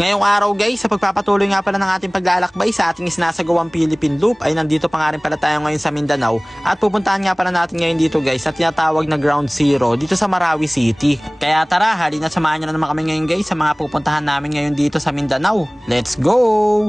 Ngayong araw guys, sa pagpapatuloy nga pala ng ating paglalakbay sa ating isinasagawang Philippine Loop ay nandito pa nga rin pala tayo ngayon sa Mindanao at pupuntahan nga pala natin ngayon dito guys sa tinatawag na Ground Zero dito sa Marawi City. Kaya tara, halina samahan nyo na naman kami ngayon guys sa mga pupuntahan namin ngayon dito sa Mindanao. Let's go!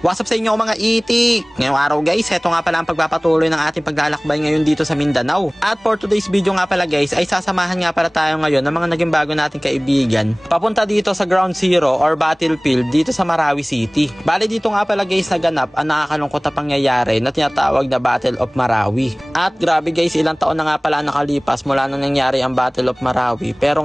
What's up sa inyo mga itik? Ngayong araw guys, heto nga pala ang pagpapatuloy ng ating paglalakbay ngayon dito sa Mindanao. At for today's video nga pala guys, ay sasamahan nga pala tayo ngayon ng mga naging bago nating kaibigan. Papunta dito sa Ground Zero or Battlefield dito sa Marawi City. Bali dito nga pala guys naganap ang nakakalungkot na pangyayari na tinatawag na Battle of Marawi. At grabe guys, ilang taon na nga pala nakalipas mula nang nangyari ang Battle of Marawi. Pero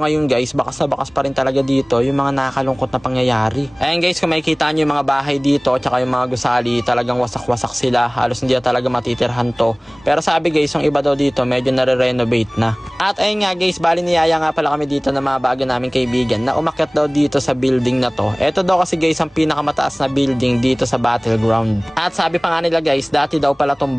ngayon guys, bakas na bakas pa rin talaga dito yung mga nakakalungkot na pangyayari. Ayan guys, kung makikita nyo yung mga bahay dito, tsaka yung mga gusali, talagang wasak-wasak sila. Halos hindi na talaga matitirhan to. Pero sabi guys, yung iba daw dito, medyo nare-renovate na. At ayun nga guys, bali niyaya nga pala kami dito ng mga bago naming kaibigan na umakyat daw dito sa building na to. Ito daw kasi guys, ang pinakamataas na building dito sa battleground. At sabi pa nga nila guys, dati daw pala tong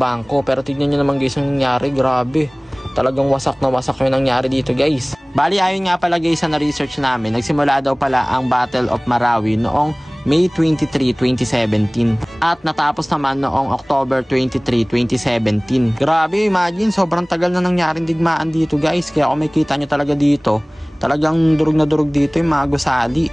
bangko. Pero tignan nyo naman guys yung nangyari, grabe. Talagang wasak na wasak yung nangyari dito guys. Bali ayon nga pala guys sa na-research namin, nagsimula daw pala ang Battle of Marawi noong May 23, 2017 at natapos naman noong October 23, 2017. Grabe, imagine, sobrang tagal na nangyaring digmaan dito guys. Kaya kung makita nyo talaga dito, talagang durog na durog dito yung mga gusali.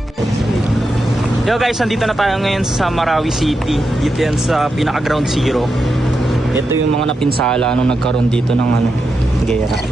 Yo guys, nandito na tayo ngayon sa Marawi City. Dito yan sa pinaka ground zero. Ito yung mga napinsala nung nagkaroon dito ng ano, gera.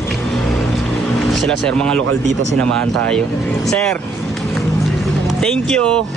Sila sir, mga lokal dito sinamahan tayo. Sir, thank you.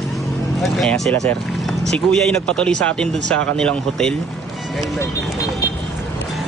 Ayan sila sir. Si kuya yung nagpatuloy sa atin dun sa kanilang hotel.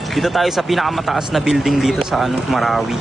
Dito tayo sa pinakamataas na building dito sa ano, Marawi.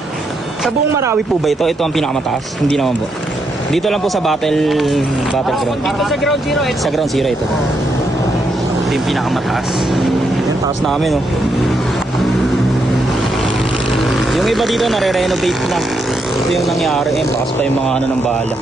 Sa buong Marawi po ba ito? Ito ang pinakamataas? Hindi naman po. Dito lang po sa battle battleground. Dito sa ground zero, ito. Sa ground zero ito. Ito yung pinakamataas. Yan, taas namin oh. Yung iba dito nare-renovate na. Ito yung nangyari eh. Bakas pa yung mga ano ng bala.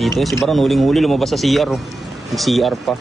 Dito si Baron huling-huli lumabas sa CR oh. Yung CR pa.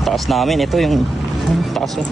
Taas namin. Ito yung taas oh.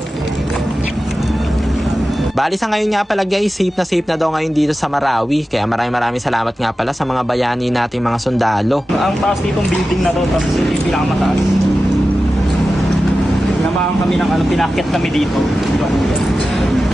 Bali sa ngayon nga pala guys, safe na safe na daw ngayon dito sa Marawi. Kaya maraming maraming salamat nga pala sa mga bayani nating mga sundalo. Ang taas ditong building na to, tapos yung pinakamataas. Namahan kami ng ano, pinakit kami dito.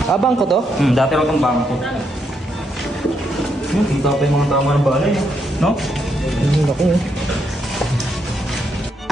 Ah, bangko to? Hmm, dati raw itong bangko. Yung, kita pa yung mga tama ng balay, no? Ang laki eh.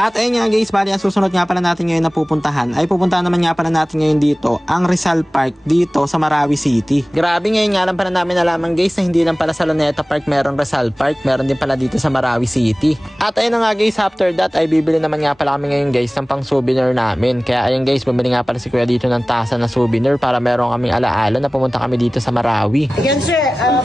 At ayun nga guys, bali ang susunod nga pala natin ngayon na pupuntahan ay pupuntahan naman nga pala natin ngayon dito ang Rizal Park dito sa Marawi City. Grabe ngayon nga lang pala namin nalaman guys na hindi lang pala sa Luneta Park meron Rizal Park, meron din pala dito sa Marawi City. At ayun nga guys, after that ay bibili naman nga pala kami ngayon guys ng pang souvenir namin. Kaya ayun guys, bumili nga pala si Kuya dito ng tasa na souvenir para meron kaming alaala na pumunta kami dito sa Marawi. Yan sir, ah,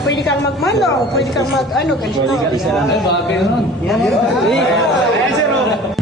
pwede kang magmanong, pwede kang mag ano, ganito.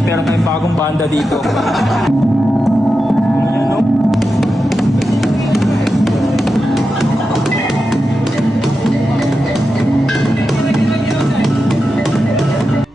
Pero tayong bagong banda dito.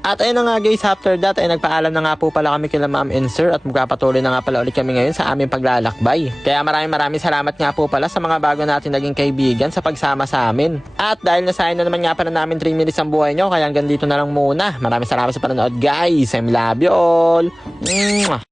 At ayun na nga guys, after that ay nagpaalam na nga po pala kami kila ma'am and sir at magpapatuloy na nga pala ulit kami ngayon sa aming paglalakbay. Kaya maraming maraming salamat nga po pala sa mga bago natin naging kaibigan sa pagsama sa amin. At dahil nasayang na naman nga pala namin 3 minutes ang buhay nyo, kaya hanggang dito na lang muna. Maraming salamat sa panonood guys. I love you all. Mwah!